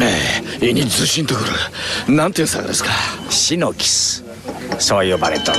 ええ胃にずしんとくる。なんていう作ですか？死のキス。そう呼ばれとる。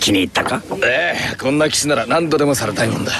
気に入ったか？ええこんなキスなら何度でもされたいもんだ。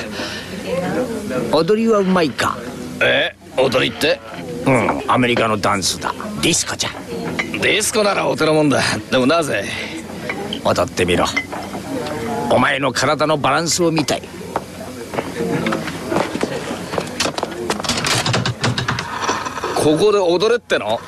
踊りはうまいか？ええ踊りって？うんアメリカのダンスだ。ディスコじゃ。ディスコならお手のもんだ。でもなぜ？踊ってみろ。お前の体のバランスを見たいここで踊れっての？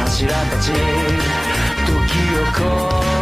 柱たち。時を超え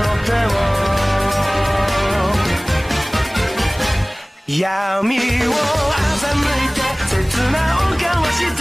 手を闇を欺いて切なを交わして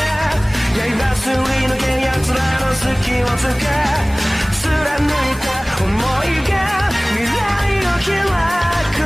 刃すり抜け奴らの隙をつけ貫いた思いが未来を開く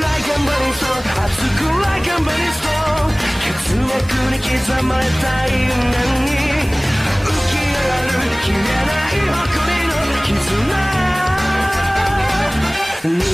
Like a burning so 熱く Like a burning stone 血脈に刻まれた因縁 me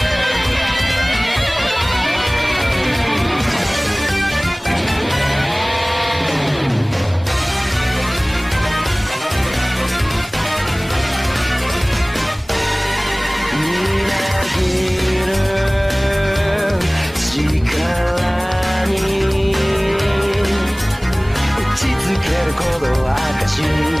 な